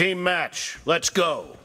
Team match, let's go.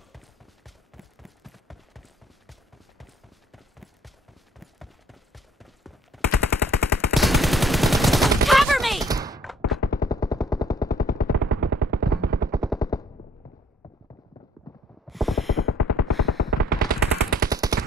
Cover me!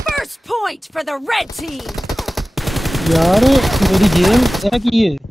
First point for the red team. Got it. यार मेरी जेब क्या की है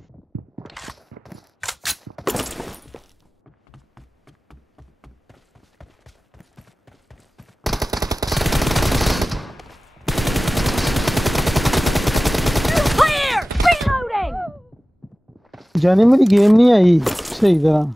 जाने मेरी गेम नहीं आई सही तरह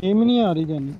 गेम नहीं आ रही जानी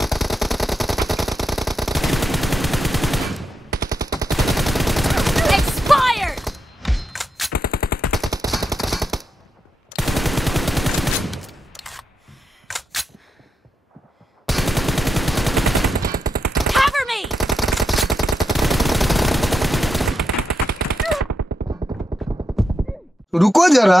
रुको जरा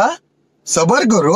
सबर करो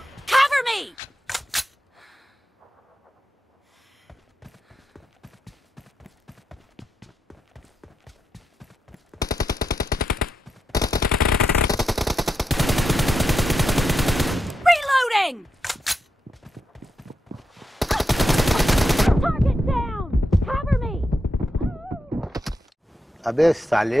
అదే సాలే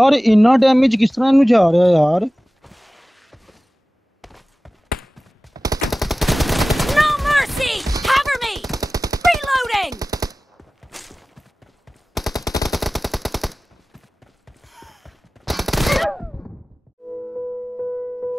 ਯਾਰ ਇੰਨਾ ਡੈਮੇਜ ਕਿਸ ਤਰ੍ਹਾਂ ਇਹਨੂੰ ਜਾ ਰਿਹਾ ਯਾਰ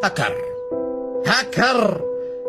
هكر هكر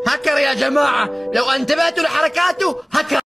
هكر يا جماعة لو انتبهتوا لحركاته هكر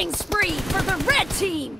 Killing spree for the red team!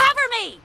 Cover me!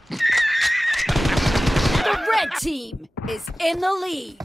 The red team is in the lead.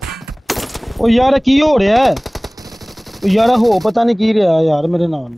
Oh, यार की हो रहा है ओ यार हो पता नहीं की रहा यार मेरे नाम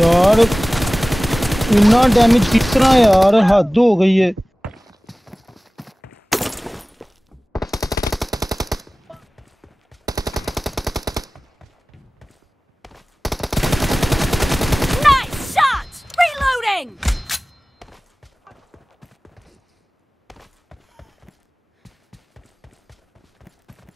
यार इतना डैमेज कितना यार हद हो गई है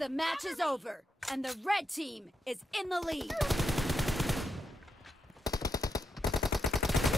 the match is over, and the red team is in the lead.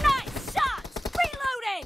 Nice shot! Reloading!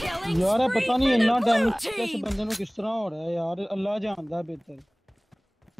Killing यार पता नहीं इतना डैमेज कैसे बंदे ਨੂੰ ਕਿਸ ਤਰ੍ਹਾਂ ਹੋ ਰਿਹਾ better. ਅੱਲਾ ਜਾਣਦਾ ਬਿਹਤਰ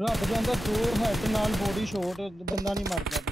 ਰੱਬ ਜਾਣਦਾ ਦੋ ਹੈਡ ਨਾਲ ਬੋਡੀ ਸ਼ਾਟ ਬੰਦਾ ਨਹੀਂ ਮਰਦਾ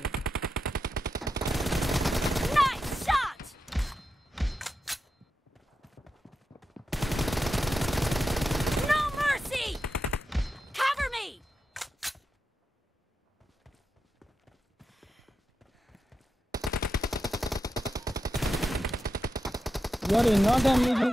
What is not damaging?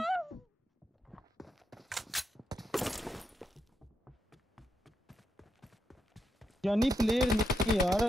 यानी प्लेयर नहीं यार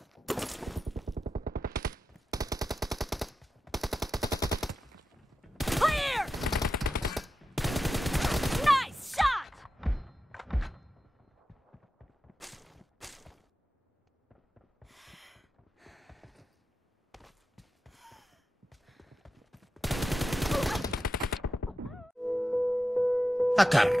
هكر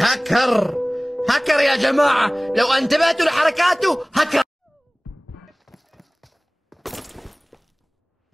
هكر هكر يا جماعة لو انتبهتوا لحركاته هكر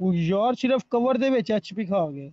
ਉਹ ਯਾਰ ਸਿਰਫ ਕਵਰ ਦੇ ਵਿੱਚ ਐਚਪੀ ਖਾ ਗਏ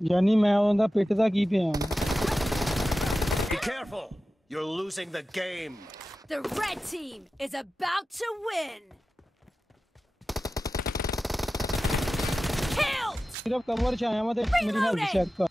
Be careful. You're losing the game. The red team is about to win. Killed. ਸਿਰਫ ਕਵਰ ਚ ਆਇਆ ਮੈਂ ਤੇ ਮੇਰੀ ਹੈਲਥ ਚੈੱਕ ਕਰ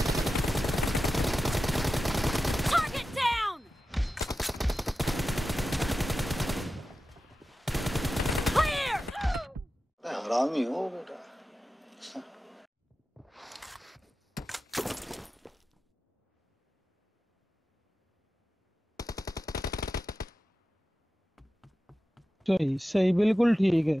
सही सही बिल्कुल ठीक है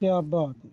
क्या बात है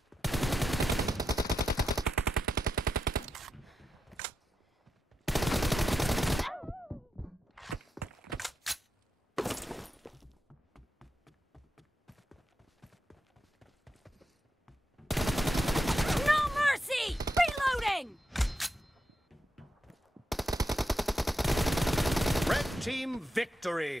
team victory.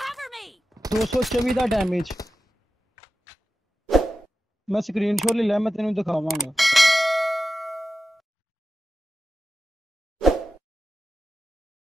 Cover me. 214 ਦਾ ਡੈਮੇਜ ਮੈਂ ਸਕਰੀਨਸ਼ਾਟ ਲੈ ਲਿਆ ਮੈਂ ਤੈਨੂੰ ਦਿਖਾਵਾਂਗਾ